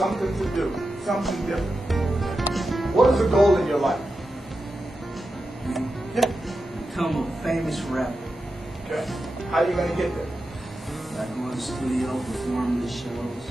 something to do, something different. What is the goal in your life? Yeah. Become a famous rapper. Okay. How are you going to get there? Like going to the studio, performing the shows.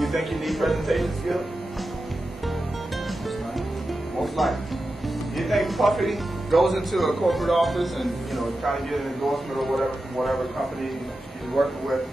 You think you need presentation skills? It's like, Most likely. You think Puffy goes into a corporate office and, you know, trying to get an endorsement or whatever from whatever company he's working with?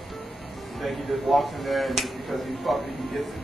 You think he just walks in there and just because he's Puffy, he gets it?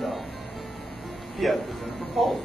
No. He has to present a proposal.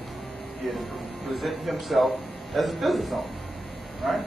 He has to present himself as a business owner. Right?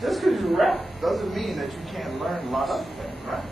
Just because you rap doesn't mean that you can't learn a lot of things, right?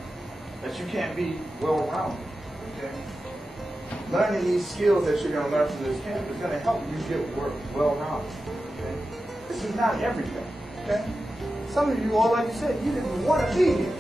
That you can't be well-rounded. Okay? learning these skills that you're going to learn from this camp is going to help you get work well-rounded. Okay? This is not everything. Okay? Some of you, all like you said, you didn't want to be here,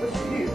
but you're here.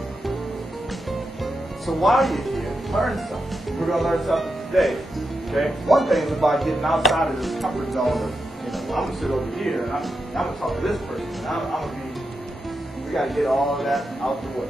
So while you're here, learn something. We're going to learn something today. Okay? One thing is about getting outside of this comfort zone of, you know, I'm going to sit over here and I'm, I'm going to talk to this person. And I'm, I'm going to be, we got to get all of that out the way.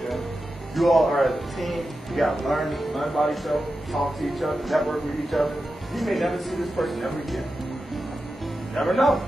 Okay? You all are as a team. You got to learn, learn about each other, talk to each other, network with each other. You may never see this person ever again. Never know.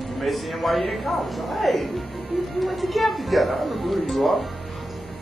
You may see him while you're in college. So, hey, we, we went to camp together. I remember who you are.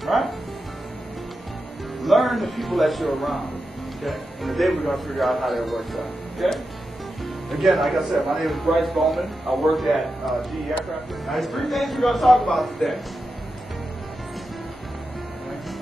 Right? Learn the people that you're around. Okay? And today we're going to figure out how that works out. Okay? Again, like I said, my name is Bryce Bowman. I work at uh, GE Aircraft. Now, there's three things we're going to talk about today.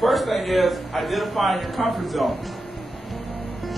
First thing is identifying your comfort zone.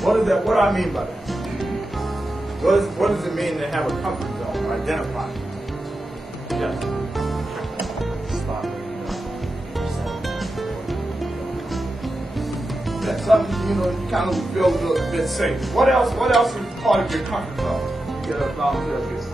What is that? What do I mean by that? What, is, what does it mean to have a comfort zone? Identify. Yes. That's something you know you kind of feel a little bit safe. What else? What else is part of your comfort zone? You get a volunteer business.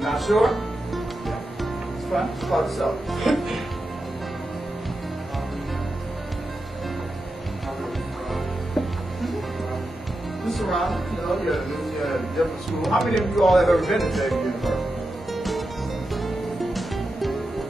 Not sure? Yeah. It's fine. It's about yourself. around, you know, you're a new, you're at a different school. How many of you all have ever been to Xavier University?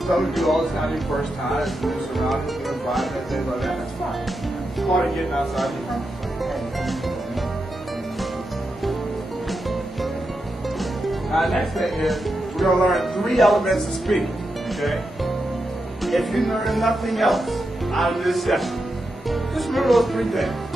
Some of you all it's not your first time, it's new surroundings, new environment, things like that. That's fine. It's part of getting outside your comfort. Now, next thing is we're going to learn three elements of speaking. Okay? If you learn nothing else out of this session, just remember those three things.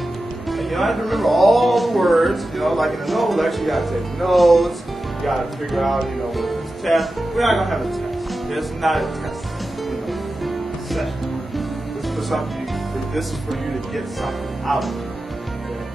And you don't have to remember all the words. You know, like in a note lecture, you got to take notes. You got to figure out, you know, this test. We're not to have a test. It's not a test. You know, session. This is for something. You, this is for you to get something out of it.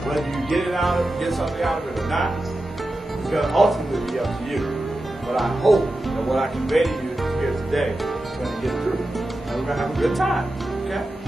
Whether you get it out of, get something out of it or not, it's to ultimately be up to you. But I hope that what I convey to you here today is to get through. And we're to have a good time. Okay?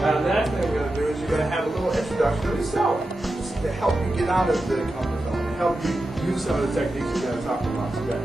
Now, the next thing we're going to do is you're going to have a little introduction of yourself just to help you get out of the comfort zone, to help you use some of the techniques we're going to talk about today.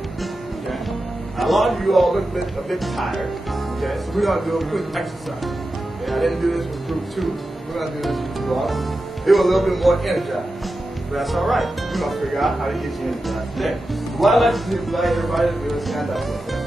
Okay? A lot of you all look a bit, a bit tired. Okay? So we're going to do a quick exercise. Okay? I didn't do this with group two. We're going to do this with group one. Were a little bit more energized. But that's all right. We're going to figure out how to get you energized today. What I'd like to do like everybody to do is stand up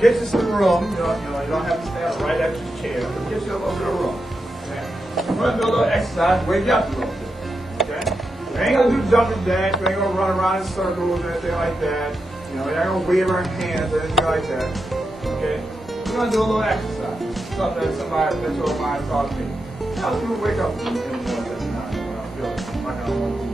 Get you some room. You know, you know, you don't have to stand right at your chair. Get you a little bit of room. Okay? We're gonna do a little exercise. Wake you up a little bit. Okay? We ain't gonna do jumping jacks. We ain't gonna run around in circles or anything like that. You know, we ain't gonna wave our hands or anything like that. Okay? We're gonna do a little exercise. Something that somebody that your mind taught me. Do you wake up in the morning that's not when I feel like I want to?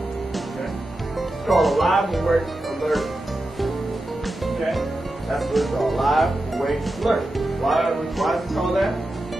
Okay? It's called alive, awake, alert. Okay? That's what it's called, live, awake, alert. Why, why is it called that?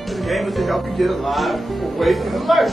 The game is to help you get alive, awake, and alert.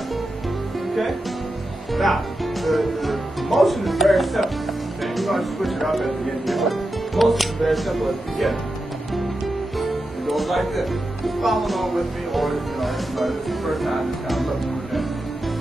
Okay? Now, the, the motion is very simple. Okay? We're going to switch it up at the end here. but Motion is very simple at the beginning. It goes like this. Just follow along with me, or, you know, this is the first time, just kind of look through that.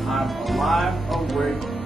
I'm alive, awake,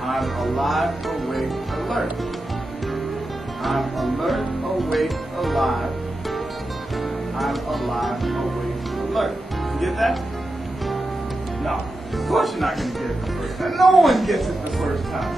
I'm alive, awake, alert. I'm alert, awake, alive. I'm alive, awake, alert. You get that? No. Of course you're not going to get it the first time. No one gets it the first time.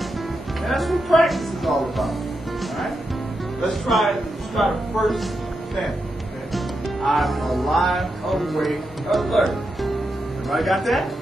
And that's what practice is all about. Alright? Let's try let's try the first standard. Okay? I'm alive, awake, alert. Everybody got that?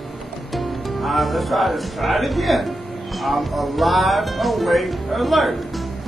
Uh, let's try this. Try it again. I'm alive, oh, awake, alert.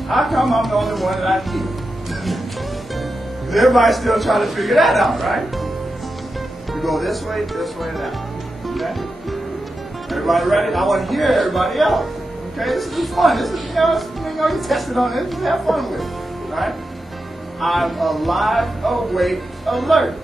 How come I'm the only one that I? Because everybody's still trying to figure that out, right? You go this way, this way, and that. Okay? Everybody ready? I want to hear everybody else. Okay? This is fun. This is, you know, you know, you tested on this. Have fun with it. Right? I'm alive, oh, awake, alert.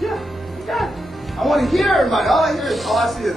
Yeah, you got it. I want to hear everybody. All I hear is, all I see is,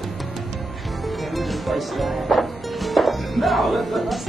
play slide? no, let's,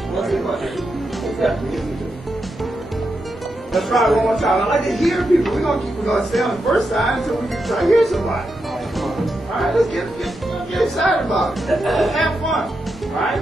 try it one more time. I like to hear people. We're to keep, we're to stay on the first side until we can try to hear somebody. All right, let's get, get, get excited about it. Let's have fun. All right?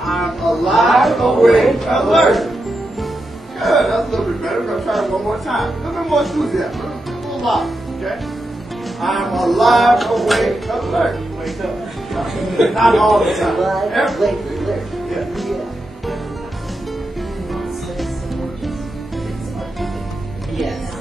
I'm alive, awake, alert. Good, that's a little bit better. We're to try it one more time. A little bit more enthusiasm. A a little louder, okay? I'm alive, awake, alert. Wake up. Not all the time. Every, yeah. Yeah. Yes.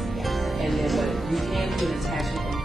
And then, but you can put attachment on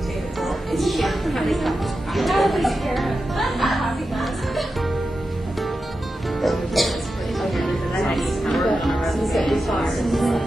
career. It's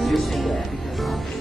You say that because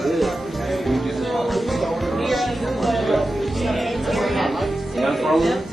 You unfrozen? No.